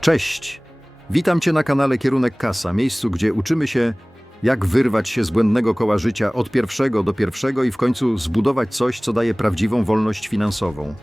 Cześć! Witam Cię na kanale Kierunek Kasa, miejscu, gdzie uczymy się, jak wyrwać się z błędnego koła życia od pierwszego do pierwszego i w końcu zbudować coś, co daje prawdziwą wolność finansową.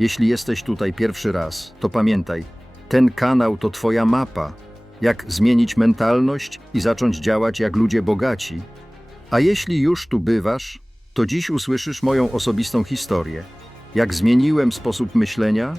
Jeśli jesteś tutaj pierwszy raz, to pamiętaj, ten kanał to Twoja mapa, jak zmienić mentalność i zacząć działać jak ludzie bogaci. A jeśli już tu bywasz, to dziś usłyszysz moją osobistą historię. Jak zmieniłem sposób myślenia,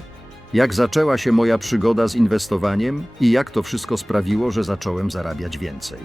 jak zaczęła się moja przygoda z inwestowaniem i jak to wszystko sprawiło, że zacząłem zarabiać więcej.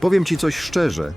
Powiem Ci coś szczerze.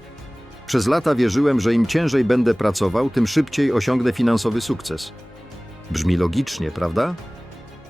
Przez lata wierzyłem, że im ciężej będę pracował, tym szybciej osiągnę finansowy sukces. Brzmi logicznie, prawda?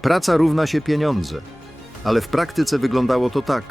Praca równa się pieniądze. Ale w praktyce wyglądało to tak.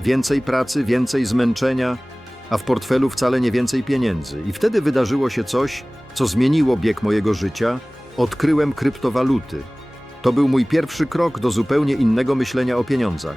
Więcej pracy, więcej zmęczenia, a w portfelu wcale nie więcej pieniędzy. I wtedy wydarzyło się coś, co zmieniło bieg mojego życia. Odkryłem kryptowaluty. To był mój pierwszy krok do zupełnie innego myślenia o pieniądzach.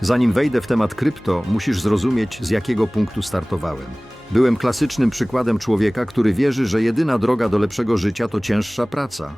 Zanim wejdę w temat krypto, musisz zrozumieć, z jakiego punktu startowałem. Byłem klasycznym przykładem człowieka, który wierzy, że jedyna droga do lepszego życia to cięższa praca.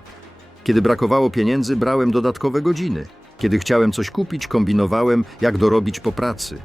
Kiedy brakowało pieniędzy, brałem dodatkowe godziny. Kiedy chciałem coś kupić, kombinowałem, jak dorobić po pracy.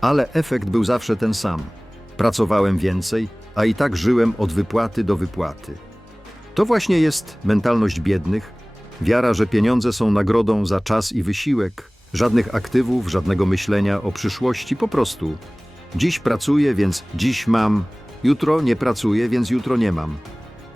Ale efekt był zawsze ten sam. Pracowałem więcej, a i tak żyłem od wypłaty do wypłaty. To właśnie jest mentalność biednych, wiara, że pieniądze są nagrodą za czas i wysiłek, żadnych aktywów, żadnego myślenia o przyszłości, po prostu. Dziś pracuję, więc dziś mam, jutro nie pracuję, więc jutro nie mam.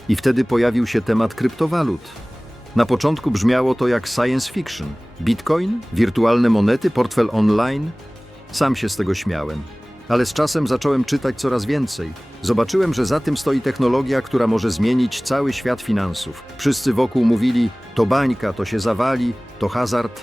I wtedy pojawił się temat kryptowalut. Na początku brzmiało to jak science fiction. Bitcoin, wirtualne monety, portfel online. Sam się z tego śmiałem. Ale z czasem zacząłem czytać coraz więcej. Zobaczyłem, że za tym stoi technologia, która może zmienić cały świat finansów. Wszyscy wokół mówili: to bańka, to się zawali, to hazard.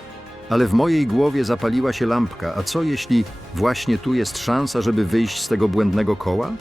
Ale w mojej głowie zapaliła się lampka: a co jeśli właśnie tu jest szansa, żeby wyjść z tego błędnego koła?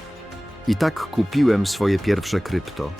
I tak kupiłem swoje pierwsze krypto.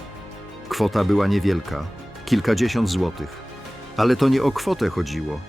Kwota była niewielka kilkadziesiąt złotych. Ale to nie o kwotę chodziło.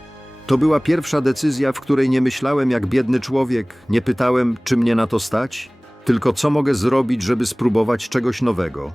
To była pierwsza decyzja, w której nie myślałem jak biedny człowiek, nie pytałem, czy mnie na to stać, tylko co mogę zrobić, żeby spróbować czegoś nowego.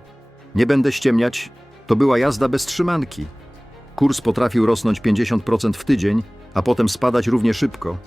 Nie będę ściemniać, to była jazda bez trzymanki. Kurs potrafił rosnąć 50% w tydzień, a potem spadać równie szybko.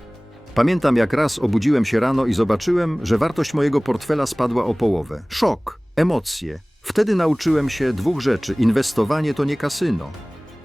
Pamiętam, jak raz obudziłem się rano i zobaczyłem, że wartość mojego portfela spadła o połowę. Szok, emocje. Wtedy nauczyłem się dwóch rzeczy: inwestowanie to nie kasyno.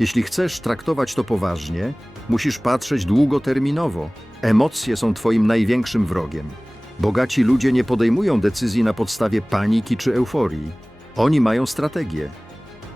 Jeśli chcesz traktować to poważnie, musisz patrzeć długoterminowo. Emocje są Twoim największym wrogiem. Bogaci ludzie nie podejmują decyzji na podstawie paniki czy euforii. Oni mają strategię.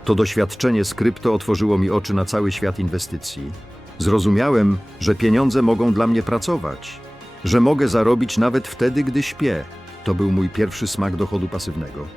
To doświadczenie z krypto otworzyło mi oczy na cały świat inwestycji. Zrozumiałem, że pieniądze mogą dla mnie pracować, że mogę zarobić nawet wtedy, gdy śpię. To był mój pierwszy smak dochodu pasywnego.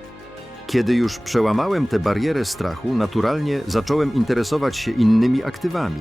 Kiedy już przełamałem tę barierę strachu, naturalnie zacząłem interesować się innymi aktywami.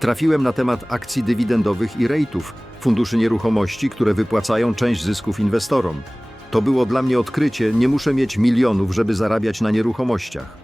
Trafiłem na temat akcji dywidendowych i rejtów, funduszy nieruchomości, które wypłacają część zysków inwestorom. To było dla mnie odkrycie, nie muszę mieć milionów, żeby zarabiać na nieruchomościach.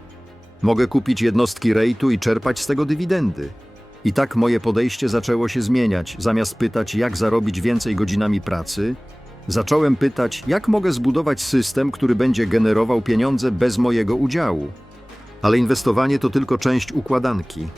Mogę kupić jednostki rejtu i czerpać z tego dywidendy. I tak moje podejście zaczęło się zmieniać. Zamiast pytać, jak zarobić więcej godzinami pracy, zacząłem pytać, jak mogę zbudować system, który będzie generował pieniądze bez mojego udziału. Ale inwestowanie to tylko część układanki.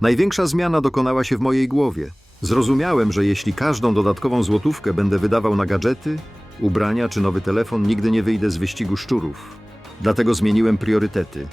Największa zmiana dokonała się w mojej głowie. Zrozumiałem, że jeśli każdą dodatkową złotówkę będę wydawał na gadżety, ubrania czy nowy telefon, nigdy nie wyjdę z wyścigu szczurów. Dlatego zmieniłem priorytety.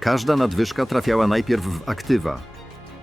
Każda nadwyżka trafiała najpierw w aktywa.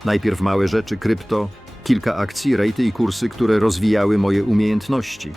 Najpierw małe rzeczy, krypto, kilka akcji, rejty i kursy, które rozwijały moje umiejętności.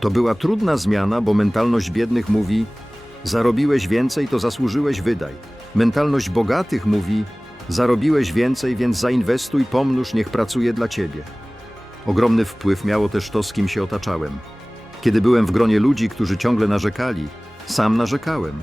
To była trudna zmiana, bo mentalność biednych mówi: Zarobiłeś więcej, to zasłużyłeś, wydaj. Mentalność bogatych mówi: Zarobiłeś więcej, więc zainwestuj, pomnóż, niech pracuje dla ciebie. Ogromny wpływ miało też to, z kim się otaczałem. Kiedy byłem w gronie ludzi, którzy ciągle narzekali, sam narzekałem.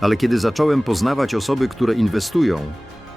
Ale kiedy zacząłem poznawać osoby, które inwestują,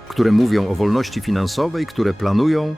które mówią o wolności finansowej, które planują,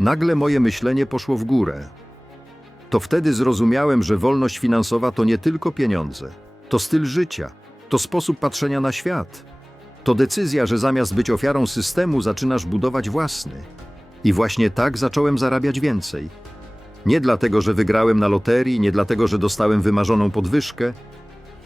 nagle moje myślenie poszło w górę. To wtedy zrozumiałem, że wolność finansowa to nie tylko pieniądze, to styl życia, to sposób patrzenia na świat. To decyzja, że zamiast być ofiarą systemu, zaczynasz budować własny. I właśnie tak zacząłem zarabiać więcej. Nie dlatego, że wygrałem na loterii, nie dlatego, że dostałem wymarzoną podwyżkę,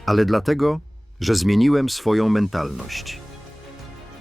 ale dlatego, że zmieniłem swoją mentalność.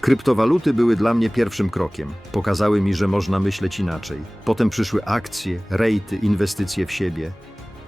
Kryptowaluty były dla mnie pierwszym krokiem. Pokazały mi, że można myśleć inaczej. Potem przyszły akcje, rejty, inwestycje w siebie.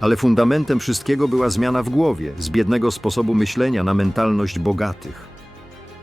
Ale fundamentem wszystkiego była zmiana w głowie, z biednego sposobu myślenia na mentalność bogatych.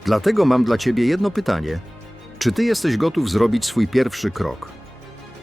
Dlatego mam dla ciebie jedno pytanie. Czy ty jesteś gotów zrobić swój pierwszy krok?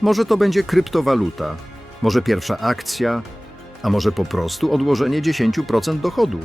Może to będzie kryptowaluta, może pierwsza akcja, a może po prostu odłożenie 10% dochodu.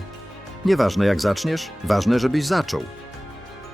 Nieważne jak zaczniesz, ważne żebyś zaczął.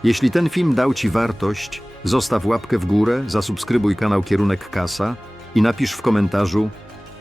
Jeśli ten film dał Ci wartość, zostaw łapkę w górę, zasubskrybuj kanał Kierunek Kasa i napisz w komentarzu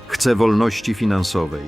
Chcę wolności finansowej.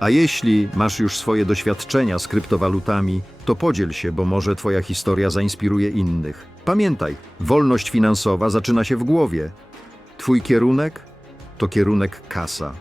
A jeśli masz już swoje doświadczenia z kryptowalutami, to podziel się, bo może Twoja historia zainspiruje innych. Pamiętaj, wolność finansowa zaczyna się w głowie. Twój kierunek to kierunek kasa.